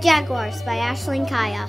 Jaguars by Ashley Kaya.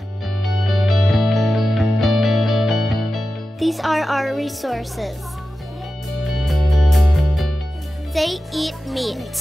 These are our resources. They eat meat.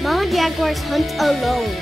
Mama jaguars hunt alone.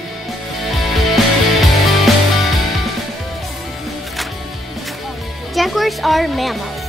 Jaguars are mammals.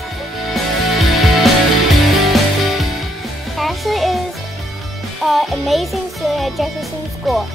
Ashley uh, amazing Jefferson School.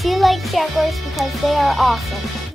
She likes jaguars because they are awesome.